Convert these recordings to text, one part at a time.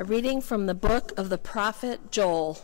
A reading from the book of the prophet Joel.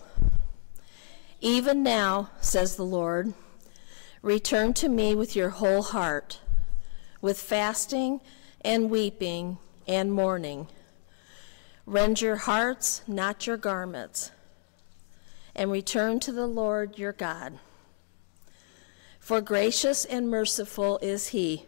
Even now, says the Lord, return to me with your whole heart, with fasting and weeping and mourning. Rend your hearts, not your garments, and return to the Lord your God. For gracious and merciful is he,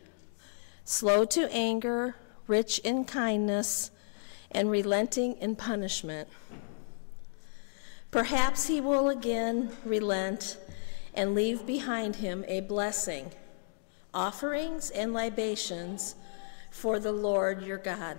slow to anger, rich in kindness and relenting in punishment. Perhaps he will again relent and leave behind him a blessing, offerings and libations for the Lord your God.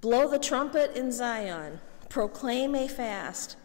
Blow the trumpet in Zion, proclaim a fast,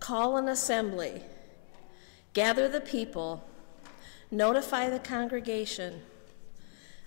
call an assembly, gather the people, notify the congregation,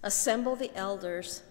assemble the elders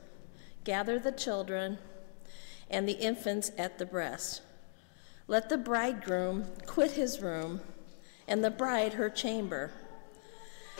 Gather the children and the infants at the breast. Let the bridegroom quit his room and the bride her chamber.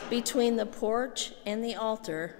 Between the porch and the altar,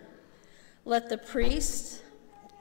let the priests,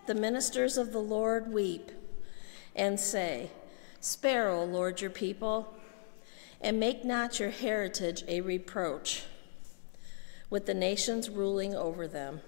the ministers of the Lord, weep and say, Spare, O Lord, your people, and make not your heritage a reproach with the nations ruling over them.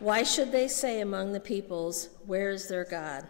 Why should they say among the peoples, Where is their God?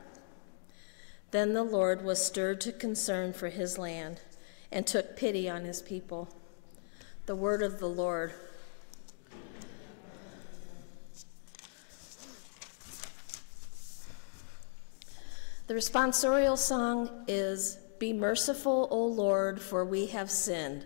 Then the Lord was stirred to concern for his land and took pity on his people. The word of the Lord. The responsorial song is Be merciful, O Lord, for we have sinned.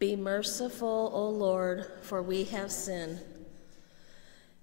Be merciful, O Lord, for we have sinned.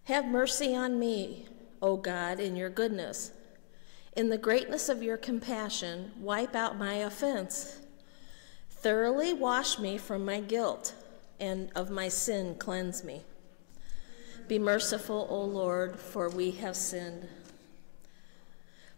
Have mercy on me, O God, in your goodness. In the greatness of your compassion, wipe out my offense. Thoroughly wash me from my guilt, and of my sin cleanse me. Be merciful, O Lord, for we have sinned.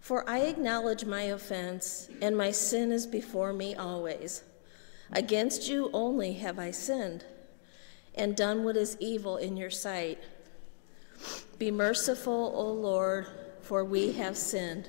For I acknowledge my offense, and my sin is before me always. Against you only have I sinned, and done what is evil in your sight be merciful, O Lord, for we have sinned.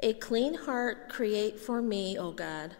A clean heart create for me, O God,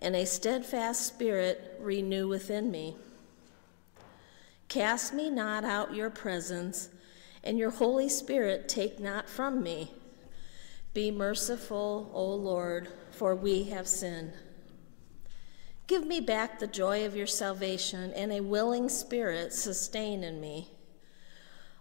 and a steadfast spirit renew within me. Cast me not out your presence, and your Holy Spirit take not from me. Be merciful, O Lord, for we have sinned. Give me back the joy of your salvation, and a willing spirit sustain in me.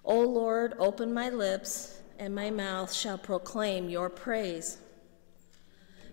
O Lord, open my lips, and my mouth shall proclaim your praise.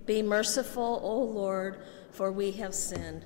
Be merciful, O Lord, for we have sinned.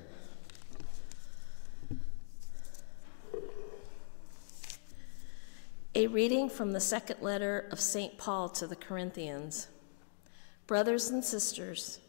A reading from the second letter of St. Paul to the Corinthians. Brothers and sisters,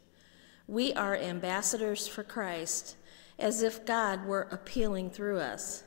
we are ambassadors for Christ, as if God were appealing through us.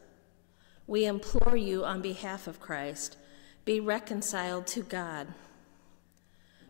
We implore you on behalf of Christ, be reconciled to God.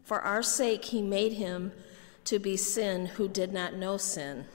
For our sake, he made him to be sin who did not know sin,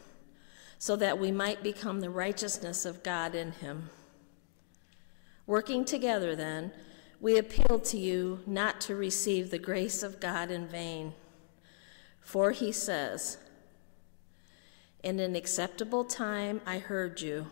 so that we might become the righteousness of God in him. Working together, then, we appeal to you not to receive the grace of God in vain. For he says, In an acceptable time I heard you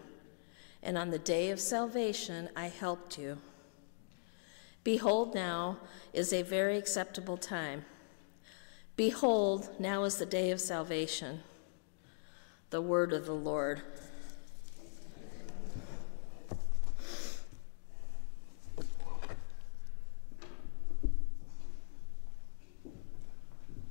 and on the day of salvation I helped you. Behold, now is a very acceptable time. Behold, now is the day of salvation. The word of the Lord.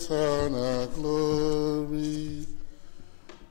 Eternal glory.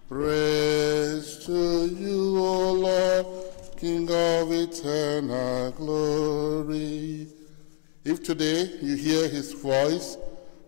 Praise to you, O Lord, King of eternal glory. If today you hear his voice,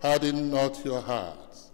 harden not your hearts.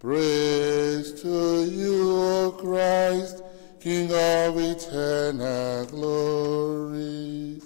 Praise to you, O Christ, King of eternal glory.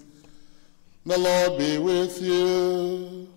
The Lord be with you.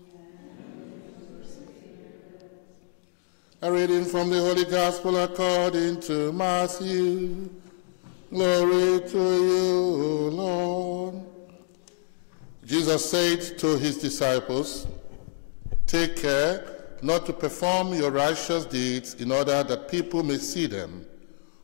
A reading from the Holy Gospel according to Matthew. Glory to you, Lord. Jesus said to his disciples, Take care not to perform your righteous deeds in order that people may see them.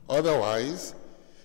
Otherwise,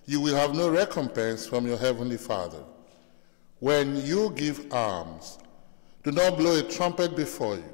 you will have no recompense from your heavenly Father. When you give alms, do not blow a trumpet before you,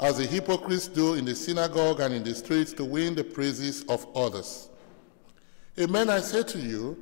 as the hypocrites do in the synagogue and in the streets to win the praises of others. Amen, I say to you,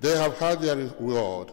they have had their reward.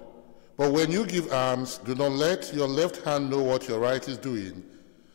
But when you give alms, do not let your left hand know what your right is doing,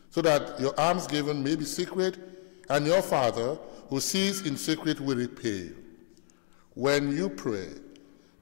so that your alms given may be secret, and your Father, who sees in secret, will repay you. When you pray,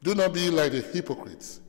do not be like the hypocrites,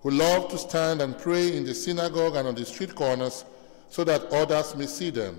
who love to stand and pray in the synagogue and on the street corners, so that others may see them.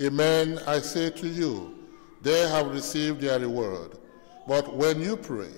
Amen, I say to you, they have received their reward. But when you pray,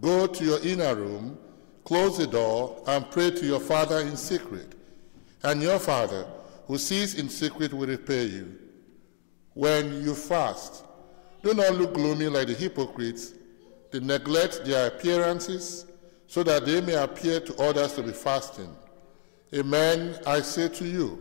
go to your inner room, close the door, and pray to your Father in secret. And your Father, who sees in secret, will repay you. When you fast, do not look gloomy like the hypocrites. They neglect their appearances so that they may appear to others to be fasting. Amen, I say to you,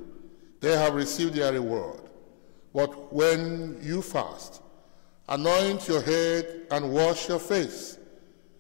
they have received their reward. But when you fast, anoint your head and wash your face,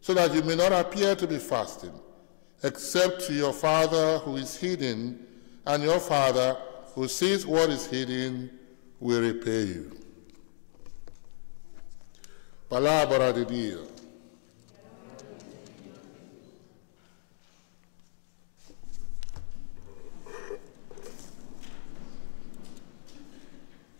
so that you may not appear to be fasting, except to your Father who is hidden, and your Father who sees what is hidden will repay you. Palabra de.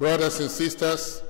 Brothers and sisters,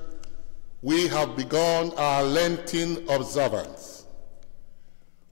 we have begun our Lenten observance.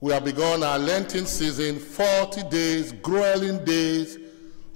We have begun our Lenten season, 40 days, grueling days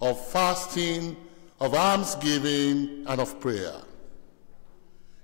of fasting, of almsgiving, and of prayer.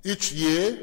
Each year,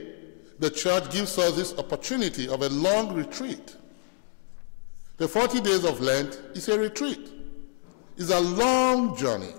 the church gives us this opportunity of a long retreat. The 40 days of Lent is a retreat. It's a long journey.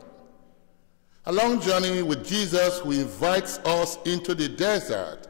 A long journey with Jesus who invites us into the desert,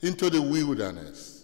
into the wilderness.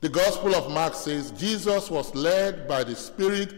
The Gospel of Mark says Jesus was led by the Spirit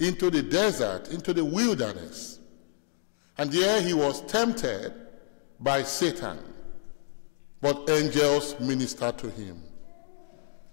into the desert, into the wilderness. And there he was tempted by Satan, but angels ministered to him.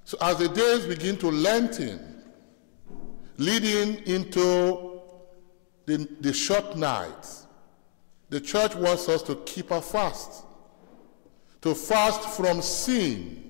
So as the days begin to lengthen, leading into the, the short nights, the church wants us to keep a fast, to fast from sin,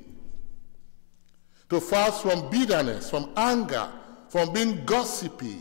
to fast from bitterness, from anger, from being gossipy,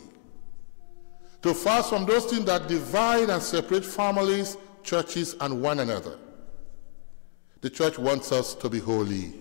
to fast from those things that divide and separate families, churches, and one another. The church wants us to be holy.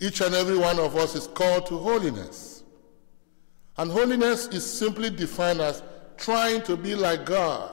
Each and every one of us is called to holiness. And holiness is simply defined as trying to be like God,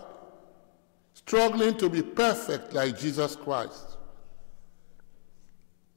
struggling to be perfect like Jesus Christ.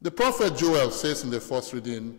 The prophet Joel says in the first reading,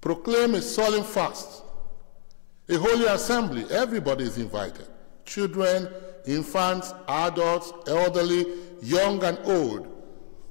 proclaim a solemn fast, a holy assembly. Everybody is invited. Children, infants, adults, elderly, young and old.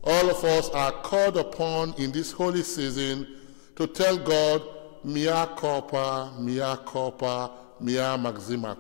All of us are called upon in this holy season to tell God, mea culpa, mea culpa, mea maxima.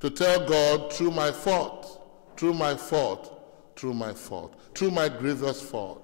To tell God, through my fault, through my fault, through my fault, through my grievous fault.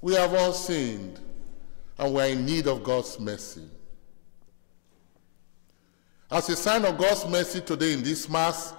We have all sinned, and we are in need of God's mercy. As a sign of God's mercy today in this Mass,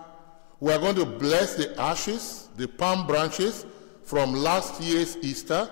we are going to bless the ashes, the palm branches from last year's Easter,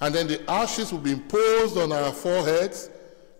and then the ashes will be imposed on our foreheads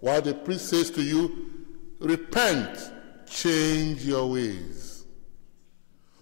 while the priest says to you, Repent, change your ways.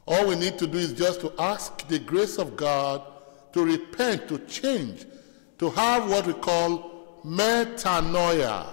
All we need to do is just to ask the grace of God to repent, to change, to have what we call metanoia.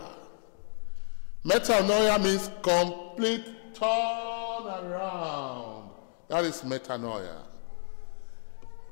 Metanoia means complete turn around. That is metanoia.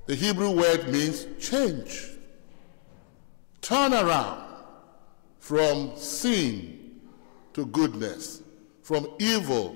The Hebrew word means change, turn around, from sin to goodness, from evil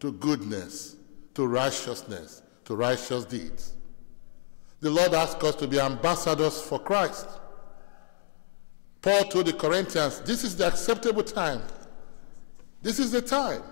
to goodness, to righteousness, to righteous deeds. The Lord asks us to be ambassadors for Christ. Paul told the Corinthians, This is the acceptable time. This is the time.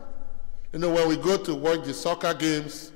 You know, when we go to watch the soccer games,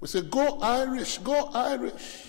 we say, Go Irish, go Irish.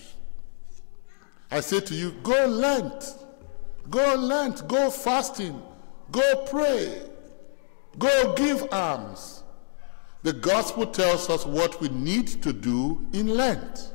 I say to you, Go Lent, go Lent, go fasting, go pray, go give alms. The gospel tells us what we need to do in Lent.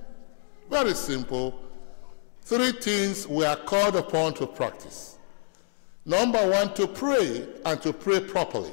Very simple. Three things we are called upon to practice. Number one, to pray and to pray properly.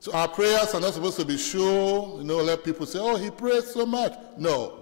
So our prayers are not supposed to be show, you know, let people say, oh, he prays so much. No.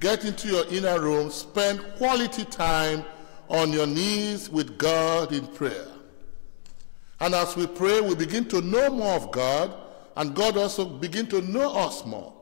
Get into your inner room, spend quality time on your knees with God in prayer. And as we pray, we begin to know more of God, and God also begin to know us more.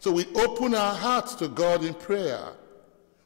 So we open our hearts to God in prayer.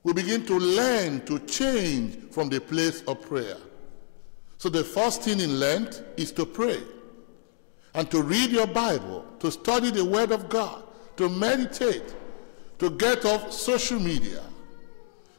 We begin to learn to change from the place of prayer. So the first thing in Lent is to pray and to read your Bible, to study the Word of God, to meditate, to get off social media,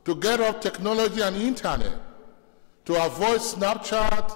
to get off technology and internet, to avoid Snapchat,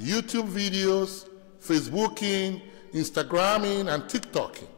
YouTube videos, Facebooking, Instagramming, and TikToking,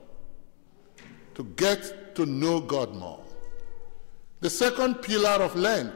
to get to know God more. The second pillar of Lent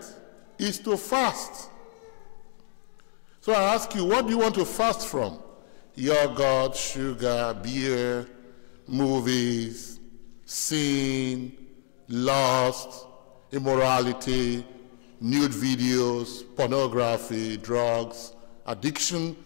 is to fast. So I ask you, what do you want to fast from? Yogurt, sugar, beer, movies, sin, lust, immorality, nude videos, pornography, drugs, addiction,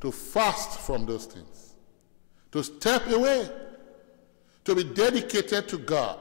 to fast from those things, to step away, to be dedicated to God.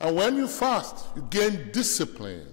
And when you fast, you gain discipline.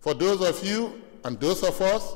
For those of you and those of us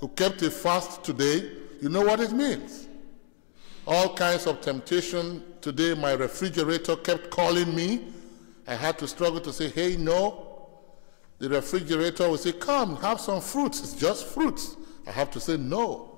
who kept a fast today, you know what it means. All kinds of temptation. Today, my refrigerator kept calling me. I had to struggle to say, hey, no. The refrigerator would say, come, have some fruits. It's just fruits. I have to say, no.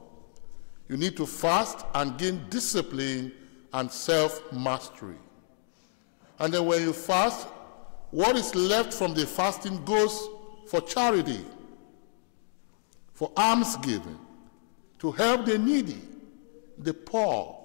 You need to fast and gain discipline and self mastery. And then when you fast, what is left from the fasting goes for charity, for almsgiving, to help the needy, the poor,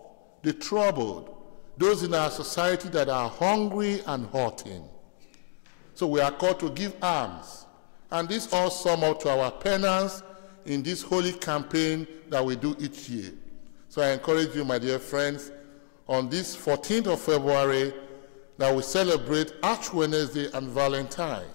the troubled, those in our society that are hungry and hurting. So we are called to give alms. And this all sum up to our penance in this holy campaign that we do each year. So I encourage you, my dear friends, on this 14th of February, that we celebrate Ash Wednesday and Valentine.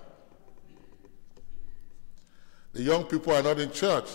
The young people are not in church.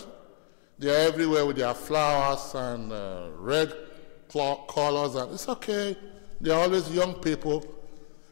They are everywhere with their flowers and uh, red colors, and it's okay. They are always young people.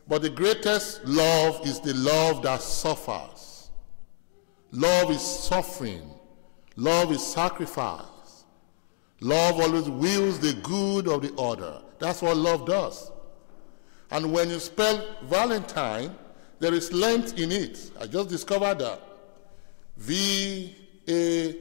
But the greatest love is the love that suffers. Love is suffering. Love is sacrifice. Love always wills the good of the other. That's what love does. And when you spell Valentine, there is Lent in it. I just discovered that. V A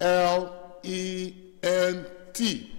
L E N T.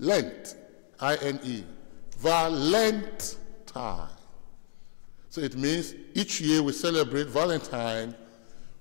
Lent. I N E. Valentine. So it means each year we celebrate Valentine.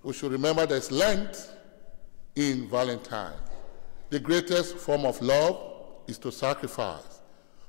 We should remember there's Lent in Valentine. The greatest form of love is to sacrifice.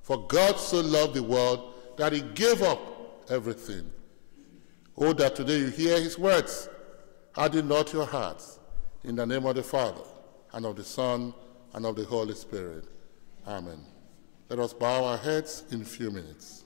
For God so loved the world that he gave up everything. Oh, that today you hear his words. Harden not your hearts. In the name of the Father, and of the Son, and of the Holy Spirit. Amen. Let us bow our heads in a few minutes.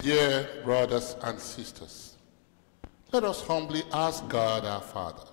Dear brothers and sisters, let us humbly ask God our Father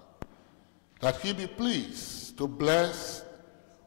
that he be pleased to bless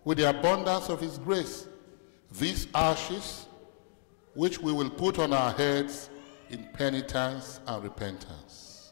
with the abundance of his grace these ashes, which we will put on our heads in penitence and repentance.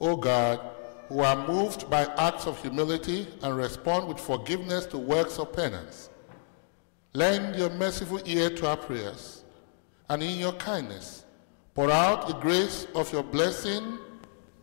O God, who are moved by acts of humility and respond with forgiveness to works of penance, lend your merciful ear to our prayers, and in your kindness, pour out the grace of your blessing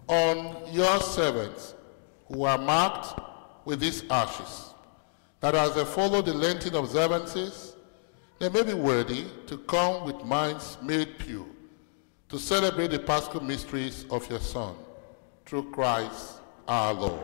on your servants who are marked with these ashes, that as they follow the Lenten observances, they may be worthy to come with minds made pure to celebrate the Paschal mysteries of your Son, through Christ our Lord.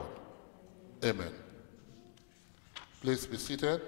Amen. Please be seated.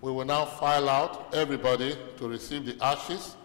We will now file out everybody to receive the ashes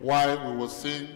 while we will sing,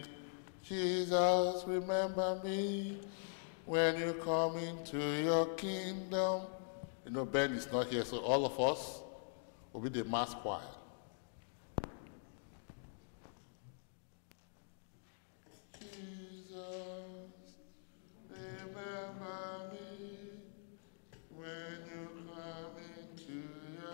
Jesus, remember me when you come into your kingdom. You know, Ben is not here, so all of us will be the mass choir.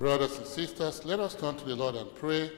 Brothers and sisters, let us turn to the Lord and pray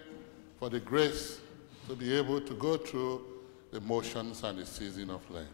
for the grace to be able to go through the motions and the season of Lent.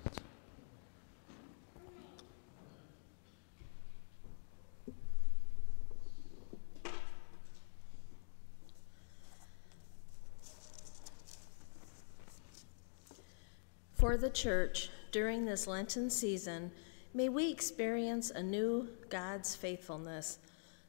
For the church, during this Lenten season, may we experience anew God's faithfulness.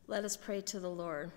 Let us pray to the Lord.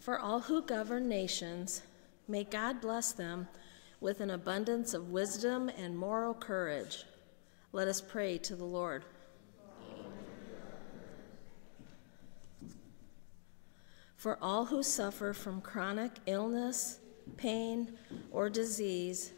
For all who govern nations, may God bless them with an abundance of wisdom and moral courage. Let us pray to the Lord. For all who suffer from chronic illness, pain, or disease,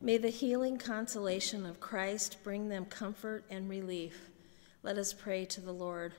may the healing consolation of Christ bring them comfort and relief. Let us pray to the Lord.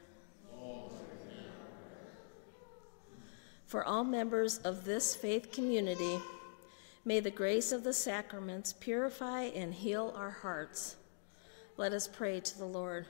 For all members of this faith community, may the grace of the sacraments purify and heal our hearts. Let us pray to the Lord.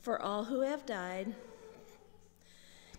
For all who have died,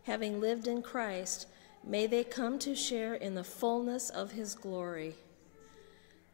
having lived in Christ, may they come to share in the fullness of his glory.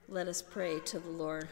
Let us pray to the Lord.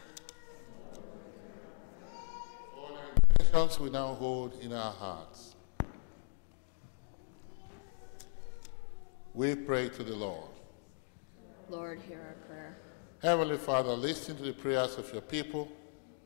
Intentions we now hold in our hearts. We pray to the Lord. Lord, hear our prayer. Heavenly Father, listen to the prayers of your people,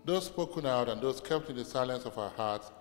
those spoken out and those kept in the silence of our hearts.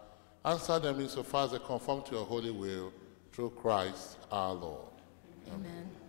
Answer them insofar as they conform to your holy will through Christ our Lord. Amen.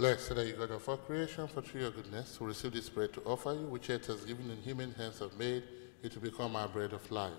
Blessed are you, God of all creation, for through your goodness we receive this bread to offer you, which it has given and human hands have made it to become our bread of life.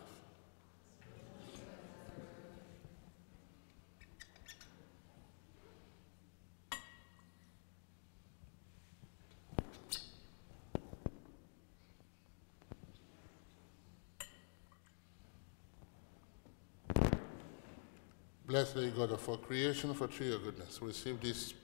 Blessed are you, God of all creation, for through your goodness we receive this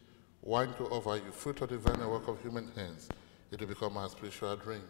wine to offer you, fruit of the divine work of human hands. It will become our spiritual drink.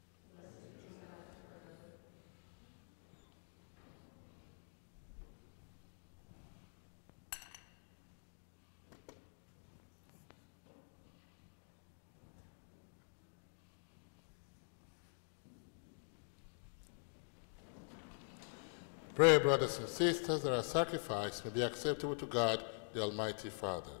Pray, brothers and sisters, that our sacrifice may be acceptable to God, the Almighty Father.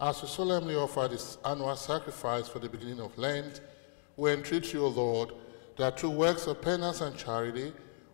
As we solemnly offer this annual sacrifice for the beginning of Lent, we entreat you, O Lord, that through works of penance and charity,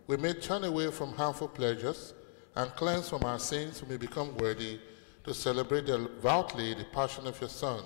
we may turn away from harmful pleasures and cleanse from our sins, we may become worthy to celebrate devoutly the passion of your Son,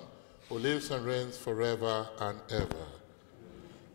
who lives and reigns forever and ever.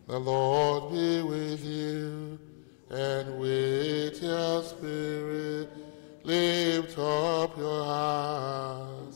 The Lord be with you and with your spirit. Lift up your hearts.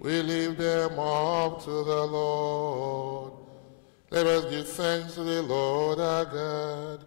We lift them up to the Lord. Let us give thanks to the Lord our God.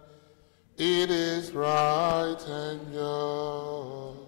It is right and just.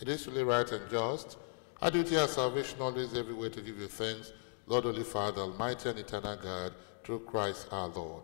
It is really right and just. Our duty our salvation always everywhere to give you thanks, Lord, Holy Father, Almighty and eternal God, through Christ our Lord.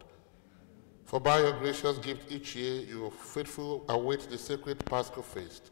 For by your gracious gift each year you faithful await the sacred Paschal feast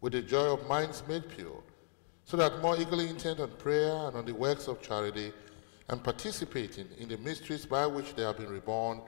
with the joy of minds made pure so that more eagerly intent on prayer and on the works of charity and participating in the mysteries by which they have been reborn,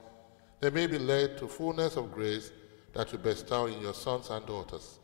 they may be led to fullness of grace that you bestow in your sons and daughters.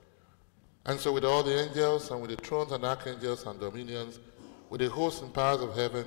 And so with all the angels and with the thrones and archangels and dominions, with the hosts and powers of heaven,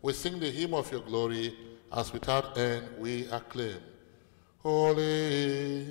we sing the hymn of your glory as without end we acclaim. Holy,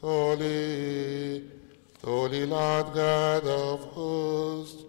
holy, holy Lord God of hosts,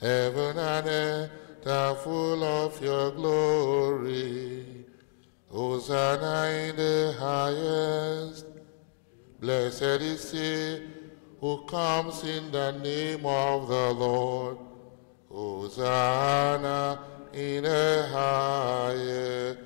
Heaven and earth are full of your glory. Hosanna in the highest. Blessed is he who comes in the name of the Lord. Hosanna in the highest.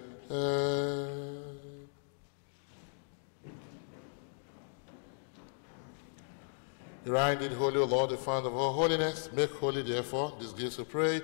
You are indeed holy, O Lord, the fount of all holiness. Make holy, therefore, these gifts we pray,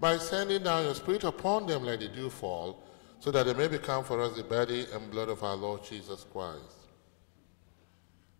by sending down your Spirit upon them like the dew fall, so that they may become for us the body and blood of our Lord Jesus Christ.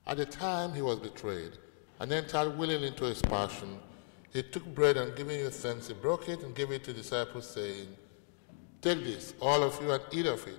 At the time he was betrayed and entered willingly into his passion, he took bread and giving you thanks, he broke it and gave it to the disciples, saying, Take this, all of you, and eat of it,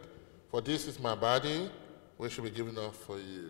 for this is my body, which shall be given up for you.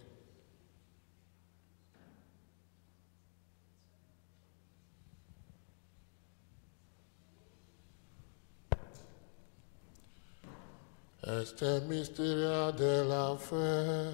Este mysteria de la fe,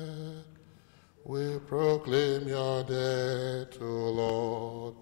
we proclaim your death, O Lord,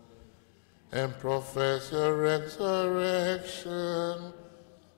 and profess your resurrection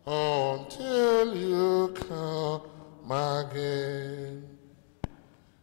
until you come again.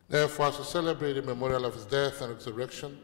Therefore, as we celebrate the memorial of his death and resurrection,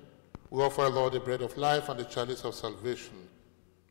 we offer, our Lord, the bread of life and the chalice of salvation.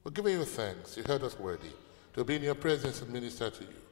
We're giving you thanks. You heard us worthy to be in your presence and minister to you.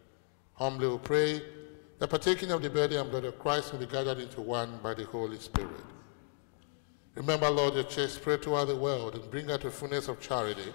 Humbly we pray that partaking of the body and blood of Christ will be gathered into one by the Holy Spirit. Remember, Lord, your church spread throughout the world and bring her to fullness of charity,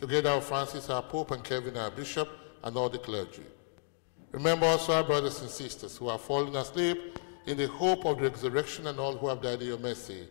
together with Francis, our Pope, and Kevin, our Bishop, and all the clergy. Remember also our brothers and sisters who are fallen asleep in the hope of the resurrection and all who have died in your mercy.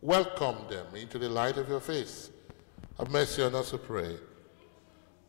Welcome them into the light of your face. Have mercy on us, we pray.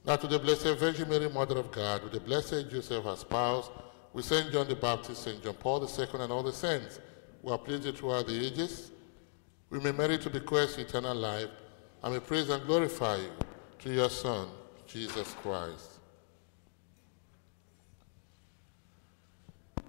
Now to the Blessed Virgin Mary, Mother of God, with the Blessed Joseph, her spouse, with St. John the Baptist, St. John Paul II, and all the saints who are pleased throughout the ages, we may merit to bequest eternal life, and may praise and glorify you through your Son, Jesus Christ.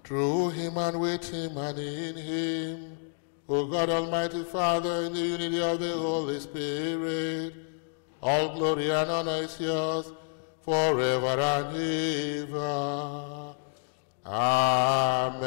Through him and with him and in him, O God Almighty Father, in the unity of the Holy Spirit, all glory and honor is yours forever and ever. Amen.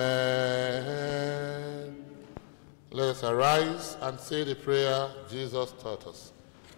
Let us arise and say the prayer Jesus taught us.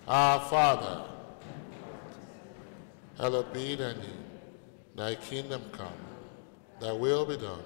Our Father, hallowed be thy name. Thy kingdom come. Thy will be done,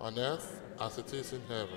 on earth as it is in heaven.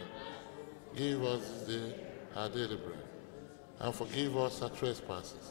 Give us this day our daily bread, and forgive us our trespasses,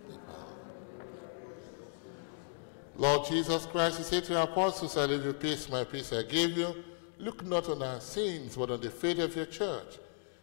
Lord Jesus Christ, you said to your apostles, I leave you peace, my peace I give you. Look not on our sins, but on the faith of your church,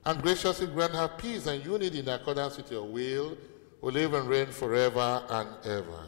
and graciously grant her peace and unity in accordance with your will, who live and reign forever and ever.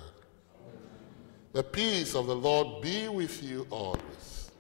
The peace of the Lord be with you always.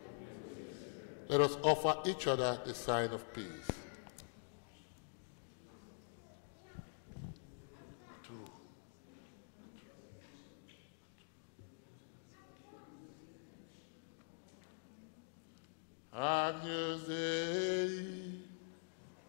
Let us offer each other the sign of peace.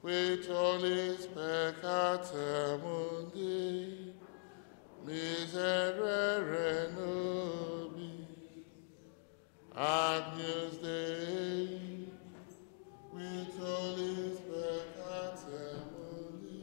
Qui tollis peccata mundi, miserere nobis. Agnus Dei, qui tollis peccata nobis.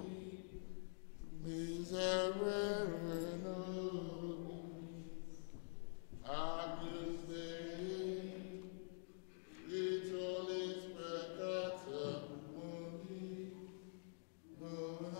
Agnus Dei, Vitolis peccata mundi, nunc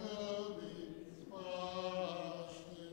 nobis pasce.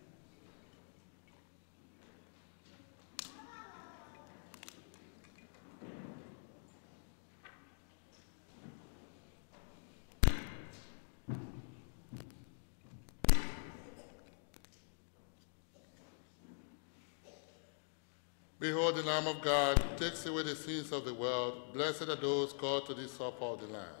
Behold the Lamb of God, takes away the sins of the world. Blessed are those called to this supper of the Lamb.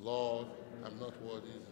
Lord, I'm not worthy.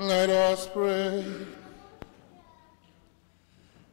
Let us pray.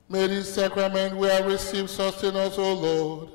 May this sacrament we have received sustain us, O Lord,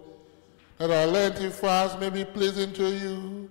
that our Lenten fast may be pleasing to you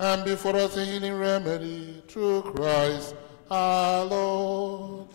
and be for us a healing remedy through Christ our Lord.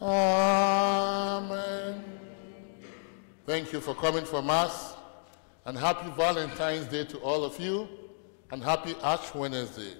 Amen. Thank you for coming for Mass, and happy Valentine's Day to all of you, and happy Ash Wednesday.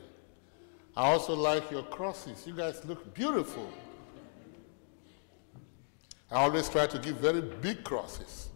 I also like your crosses. You guys look beautiful. I always try to give very big crosses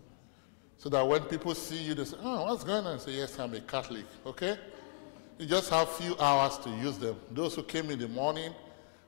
so that when people see you, they say, Oh, what's going on? I say, Yes, I'm a Catholic. Okay? You just have few hours to use them. Those who came in the morning,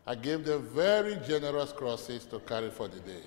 I gave them very generous crosses to carry for the day.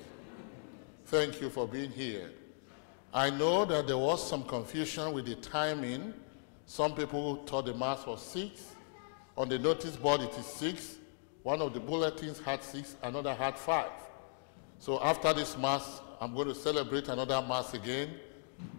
Thank you for being here. I know that there was some confusion with the timing. Some people thought the Mass was 6. On the notice board, it is 6. One of the bulletins had 6, another had 5. So after this Mass, I'm going to celebrate another Mass again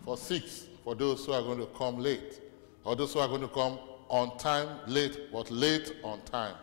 for 6 for those who are going to come late, or those who are going to come on time, late, but late on time.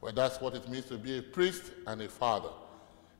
Well, that's what it means to be a priest and a father.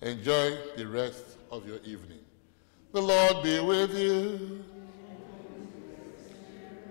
Enjoy the rest of your evening. The Lord be with you.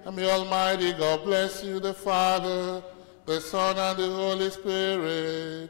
And may Almighty God bless you, the Father, the Son, and the Holy Spirit.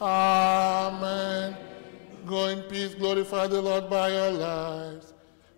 Amen. Go in peace, glorify the Lord by your lives.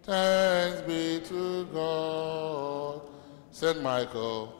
Thanks be to God. Saint Michael,